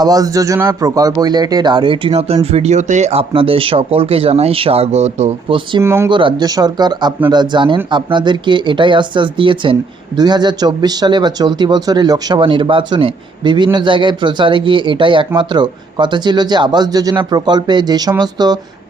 আবাস যোজনা প্রকল্প রিলেটেড আরও একটি নতুন ভিডিওতে আপনাদের সকলকে জানাই স্বাগত। পশ্চিমবঙ্গ রাজ্য সরকার আপনারা জানেন, আপনাদেরকে এটাই আশ্বাস দিয়েছেন, দুই হাজার চব্বিশ সালে বা চলতি বছরে লোকসভা নির্বাচনে বিভিন্ন জায়গায় প্রচারে গিয়ে এটাই একমাত্র কথা ছিল যে আবাস যোজনা প্রকল্পে যে সমস্ত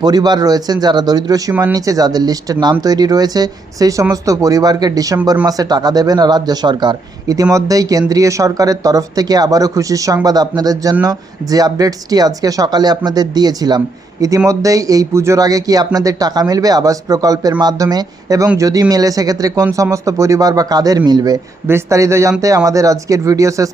পরিবার রয়েছেন, যারা দরিদ্র সীমার নিচে, যাদের লিস্টের নাম তৈরি রয়েছে, সেই সমস্ত পরিবারকে ডিসেম্বর মাসে টাকা দেবে না রাজ্য সরকার। ইতিমধ্যেই কেন্দ্রীয় সরকারের তরফ থেকে আবারও খুশির সংবাদ আপনাদের জন্য যে আপডেটসটি আজকে সকালে আপনাদের দিয়েছিলাম। ইতিমধ্যেই এই পুজোর আগে কি আপনাদের টাকা মিলবে আবাস প্রকল্পের মাধ্যমে? এবং যদি মেলে, সেক্ষেত্রে কোন সমস্ত পরিবার বা কাদের মিলবে? বিস্তারিত জানতে আমাদের আজকের ভিডিও শেষ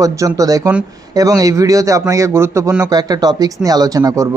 পর্যন্ত দেখুন এবং এই ভিডিওতে আপনাকে গুরুত্বপূর্ণ কয়েকটা টপিকস নিয়ে আলোচনা করব।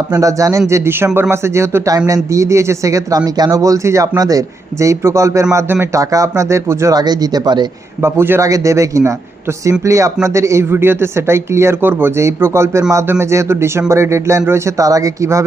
আপনারা জানেন যে ডিসেম্বর মাসে যেহেতু টাইমলাইন দিয়ে দিয়েছে, সেক্ষেত্রে আমি কেন বলছি যে আপনাদের যে এই প্রকল্পের মাধ্যমে টাকা আপনাদের পুজোর আগেই দিতে পারে বা পুজোর আগে দেবে কিনা? তো সিম্পলি আপনাদের এই ভিডিওতে সেটাই ক্লিয়ার করব যে এই প্রকল্পের মাধ্যমে যেহেতু ডিসেম্বরের ডেডলাইন রয়েছে, তার আগে কীভাবে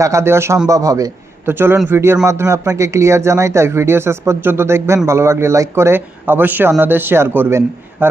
টাকা দেওয়া সম্ভব হবে। তো চলুন ভিডিওর মাধ্যমে আপনাকে ক্লিয়ার জানাই, তাই ভিডিও শেষ পর্যন্ত দেখবেন। ভালো লাগলে লাইক করে অবশ্যই অন্যদের শেয়ার করবেন।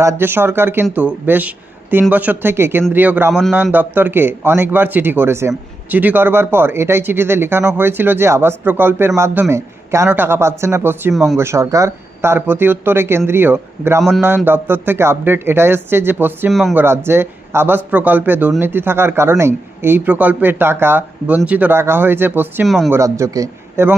রাজ্য সরকার কিন্তু বেশ তিন বছর থেকে কেন্দ্রীয় গ্রামোন্নয়ন দপ্তরকে অনেকবার চিঠি করেছে। চিঠি করবার পর এটাই চিঠিতে লেখানো হয়েছিল যে, আবাস প্রকল্পের মাধ্যমে কেন টাকা পাচ্ছে না পশ্চিমবঙ্গ সরকার? তার প্রতি উত্তরে কেন্দ্রীয় গ্রামোন্নয়ন দপ্তর থেকে আপডেট এটা এসছে যে পশ্চিমবঙ্গ রাজ্যে আবাস প্রকল্পে দুর্নীতি থাকার কারণেই এই প্রকল্পের টাকা বঞ্চিত রাখা হয়েছে পশ্চিমবঙ্গ রাজ্যকে। এবং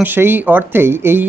সেই অর্থেই এই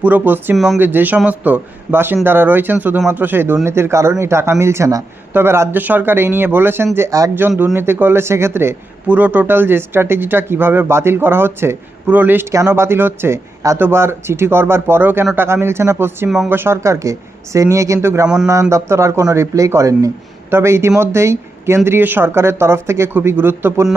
পুরো পশ্চিমবঙ্গে যে সমস্ত বাসিন্দারা রয়েছেন শুধুমাত্র সেই দুর্নীতির কারণেই টাকা মিলছে না। তবে রাজ্য সরকার এই নিয়ে বলেছেন যে একজন দুর্নীতি করলে সেক্ষেত্রে পুরো টোটাল যে স্ট্র্যাটেজিটা কীভাবে বাতিল করা হচ্ছে, পুরো লিস্ট কেন বাতিল হচ্ছে এতবার চিঠি করবার পরেও কেন টাকা মিলছে না পশ্চিমবঙ্গ সরকারকে? সে নিয়ে কিন্তু গ্রামোন্নয়ন দপ্তর আর কোনো রিপ্লাই করেননি। তবে ইতিমধ্যেই কেন্দ্রীয় সরকারের তরফ থেকে খুবই গুরুত্বপূর্ণ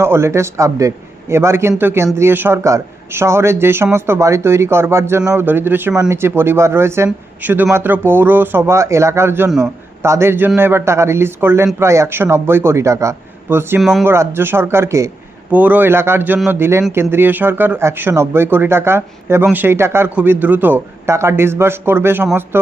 ও লেটেস্ট আপডেট এবার কিন্তু কেন্দ্রীয় সরকার শহরের যে সমস্ত বাড়ি তৈরি করবার জন্য দরিদ্র সীমার নিচে পরিবার রয়েছেন, শুধুমাত্র পৌরসভা এলাকার জন্য, তাদের জন্য এবার টাকা রিলিজ করলেন প্রায় একশো নব্বই কোটি টাকা। পশ্চিমবঙ্গ রাজ্য সরকারকে পৌর এলাকার জন্য দিলেন কেন্দ্রীয় সরকার একশো নব্বই কোটি টাকা এবং সেই টাকার খুবই দ্রুত টাকা ডিসবার্স করবে সমস্ত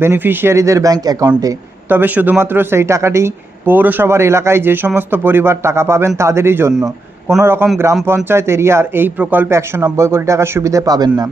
বেনিফিশিয়ারিদের ব্যাংক অ্যাকাউন্টে তবে শুধুমাত্র সেই টাকাটি পৌরসভার এলাকায় যে সমস্ত পরিবার টাকা পাবেন তাদেরই জন্য। কোনো রকম গ্রাম পঞ্চায়েত এরিয়ার এই প্রকল্পে একশো নব্বই কোটি টাকার সুবিধে পাবেন না।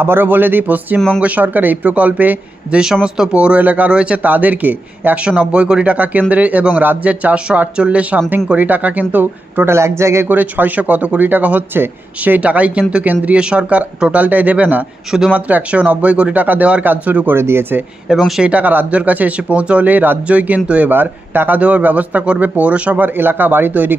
আবারও বলে দিই, পশ্চিমবঙ্গ সরকার এই প্রকল্পে যে সমস্ত পৌর এলাকা রয়েছে তাদেরকে একশো নব্বই কোটি টাকা কেন্দ্রের এবং রাজ্যের চারশো আটচল্লিশ সামথিং কোটি টাকা কিন্তু টোটাল এক জায়গায় করে ছয়শো কত কোটি টাকা হচ্ছে, সেই টাকাই কিন্তু কেন্দ্রীয় সরকার টোটালটাই দেবে না। শুধুমাত্র একশো নব্বই কোটি টাকা দেওয়ার কাজ শুরু করে দিয়েছে এবং সেই টাকা রাজ্যের কাছে এসে পৌঁছলে রাজ্যই কিন্তু এবার টাকা দেওয়ার ব্যবস্থা করবে পৌরসভার এলাকা বাড়ি তৈরি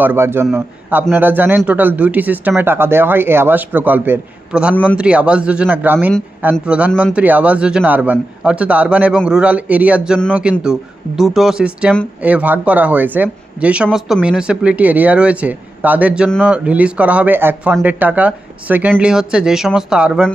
করবার জন্য। আপনারা জানেন টোটাল দুইটি সিস্টেমে টাকা দেওয়া হয় এই আবাস প্রকল্পের। প্রধানমন্ত্রী আবাস যোজনা গ্রামীণ অ্যান্ড প্রধানমন্ত্রী আবাস যোজনা আরবান। অর্থাৎ আরবান এবং রুরাল এরিয়ার জন্য কিন্তু দুটো সিস্টেম এ ভাগ করা হয়েছে। যে সমস্ত মিউনিসিপ্যালিটি এরিয়া রয়েছে, তাদের জন্য রিলিজ করা হবে এক ফান্ডের টাকা। সেকেন্ডলি হচ্ছে যে সমস্ত আরবান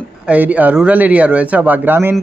রুরাল এরিয়া রয়েছে বা গ্রামীণ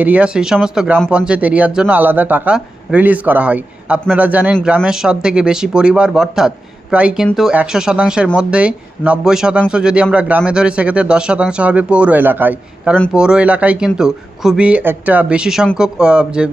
এরিয়া, সেই সমস্ত গ্রাম পঞ্চায়েত এরিয়ার জন্য আলাদা টাকা রিলিজ করা হয়। আপনারা জানেন গ্রামের সব থেকে বেশি পরিবার অর্থাৎ প্রায় কিন্তু একশো শতাংশের মধ্যে নব্বই শতাংশ যদি আমরা গ্রামে ধরি, সেক্ষেত্রে দশ শতাংশ হবে পৌর এলাকায়। কারণ পৌর এলাকায় কিন্তু খুবই একটা বেশি সংখ্যক যে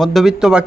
মধ্যবিত্ত বা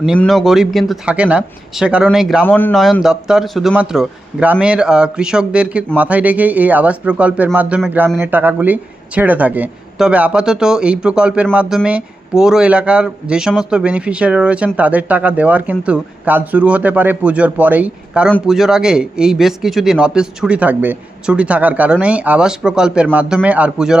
নিম্ন গরিব কিন্তু থাকে না। সে কারণেই গ্রামোন্নয়ন দপ্তর শুধুমাত্র গ্রামের কৃষকদেরকে মাথায় রেখেই এই আবাস প্রকল্পের মাধ্যমে গ্রামীণের টাকাগুলি ছেড়ে থাকে। তবে আপাতত এই প্রকল্পের মাধ্যমে পৌর এলাকার যে সমস্ত বেনিফিশিয়ারি রয়েছেন, তাদের টাকা দেওয়ার কিন্তু কাজ শুরু হতে পারে পুজোর পরেই। কারণ পুজোর আগে এই বেশ কিছুদিন অফিস ছুটি থাকবে। ছুটি থাকার কারণেই আবাস প্রকল্পের মাধ্যমে আর পুজোর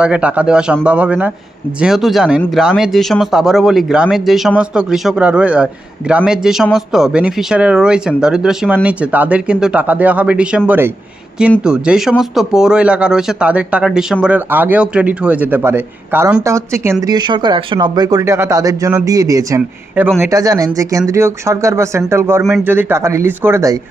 আগে টাকা দেওয়া সম্ভব হবে না। যেহেতু জানেন, গ্রামের যে সমস্ত, আবারও বলি, গ্রামের যে সমস্ত কৃষকরা রয়ে গ্রামের যে সমস্ত বেনিফিশিয়ারিরা রয়েছেন, দরিদ্র সীমার নিচে, তাদের কিন্তু টাকা দেওয়া হবে ডিসেম্বরেই। কিন্তু যেই সমস্ত পৌর এলাকা রয়েছে, তাদের টাকা ডিসেম্বরের আগেও ক্রেডিট হয়ে যেতে পারে। কারণটা হচ্ছে কেন্দ্রীয় সরকার একশো নব্বই কোটি টাকা তাদের জন্য দিয়ে দিয়েছেন এবং এটা জানেন যে কেন্দ্রীয় সরকার বা সেন্ট্রাল গভর্নমেন্ট যদি টাকা রিলিজ করে দেয়,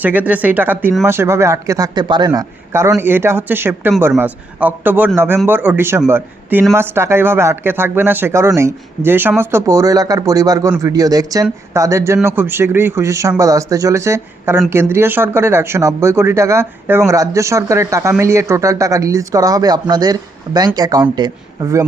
সেক্ষেত্রে সেই টাকা তিন মাস এভাবে আটকে থাকতে পারে না। কারণ এটা হচ্ছে সেপ্টেম্বর মাস, অক্টোবর, নভেম্বর ও ডিসেম্বর। তিন মাস টাকা এভাবে আটকে থাকবে না সে কারণেই যে সমস্ত পৌর এলাকার পরিবারগণ ভিডিও দেখছেন, তাদের জন্য খুব শীঘ্রই খুশির সংবাদ আসতে চলেছে। কারণ কেন্দ্রীয় সরকারের একশো নব্বই কোটি টাকা এবং রাজ্য সরকারের টাকা মিলিয়ে টোটাল টাকা রিলিজ করা হবে আপনাদের ব্যাংক অ্যাকাউন্টে।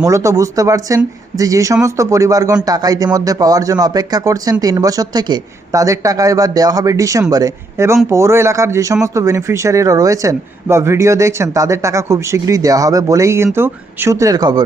মূলত বুঝতে পারছেন যে যে সমস্ত পরিবারগণ টাকা ইতিমধ্যে পাওয়ার জন্য অপেক্ষা করছেন তিন বছর থেকে, তাদের টাকা এবার দেওয়া হবে ডিসেম্বরে এবং পৌর এলাকার যে সমস্ত বেনিফিশিয়ারিরা রয়েছেন বা ভিডিও দেখছেন, তাদের টাকা খুব শীঘ্রই দেওয়া হবে বলেই কিন্তু সূত্রের খবর।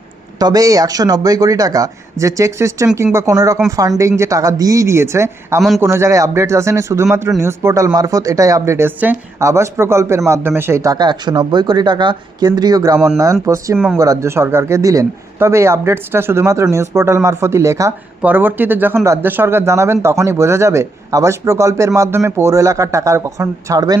তবে এই একশো নব্বই কোটি টাকা যে চেক সিস্টেম কিংবা কোনো রকম ফান্ডিং যে টাকা দিয়েই দিয়েছে, এমন কোনো জায়গায় আপডেট আসেনি। শুধুমাত্র নিউজ পোর্টাল মারফত এটাই আপডেট এসছে। আবাস প্রকল্পের মাধ্যমে সেই টাকা একশো নব্বই কোটি টাকা কেন্দ্রীয় গ্রামোন্নয়ন পশ্চিমবঙ্গ রাজ্য সরকারকে দিলেন। তবে এই আপডেটসটা শুধুমাত্র নিউজ পোর্টাল মারফতই লেখা। পরবর্তীতে যখন রাজ্য সরকার জানাবেন, তখনই বোঝা যাবে আবাস প্রকল্পের মাধ্যমে পৌর এলাকার টাকার কখন ছাড়বেন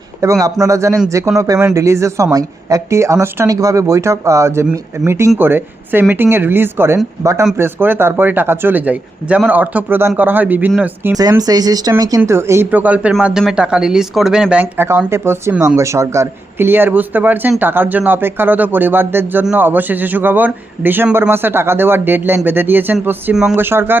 এবং আপনারা জানেন যে কোনো পেমেন্ট রিলিজের সময় একটি আনুষ্ঠানিকভাবে বৈঠক যে মিটিং করে সেই মিটিংয়ে রিলিজ করেন বাটন প্রেস করে তারপরে টাকা চলে যায়। যেমন অর্থ প্রদান করা হয় বিভিন্ন স্কিম সেম সেই সিস্টেমে কিন্তু এই প্রকল্পের মাধ্যমে টাকা রিলিজ করবেন ব্যাংক অ্যাকাউন্টে পশ্চিমবঙ্গ সরকার। ক্লিয়ার বুঝতে পারছেন? টাকার জন্য অপেক্ষারত পরিবারদের জন্য অবশেষে সুখবর। ডিসেম্বর মাসে টাকা দেওয়ার ডেডলাইন বেঁধে দিয়েছেন পশ্চিমবঙ্গ সরকার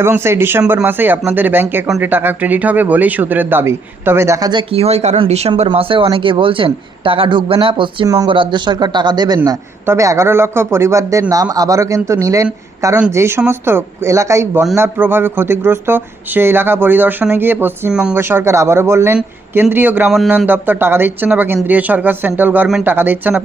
এবং সেই ডিসেম্বর মাসেই আপনাদের ব্যাঙ্ক অ্যাকাউন্টে টাকা ক্রেডিট হবে বলেই সূত্রের দাবি। তবে দেখা যায় কী হয়, কারণ ডিসেম্বর মাসেও অনেকেই বলছেন, টাকা ঢুকবে না, পশ্চিমবঙ্গ রাজ্য সরকার টাকা দেবেন না। তবে এগারো লক্ষ পরিবারদের নাম আবারও কিন্তু নিলেন, কারণ যেই সমস্ত এলাকায় বন্যার প্রভাবে ক্ষতিগ্রস্ত, সেই এলাকা পরিদর্শনে গিয়ে পশ্চিমবঙ্গ সরকার আবারও বললেন কেন্দ্রীয় গ্রামোন্নয়ন দপ্তর টাকা দিচ্ছে না বা কেন্দ্রীয় সরকার, সেন্ট্রাল গভর্নমেন্ট টাকা দিচ্ছে না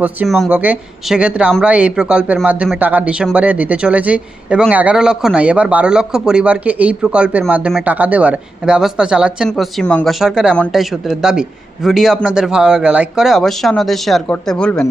পশ্চিমবঙ্গকে, সেক্ষেত্রে আমরা এই প্রকল্পের মাধ্যমে টাকা ডিসেম্বরে দিতে চলেছি এবং এগারো লক্ষ নয়, এবার বারো লক্ষ পরিবারকে এই প্রকল্পের মাধ্যমে টাকা দেওয়ার ব্যবস্থা চালাচ্ছেন পশ্চিমবঙ্গ সরকার, এমনটাই সূত্রের দাবি ভিডিও আপনাদের ভালো লাগে লাইক করে, অবশ্যই অন্যদের শেয়ার করতে ভুলবেন।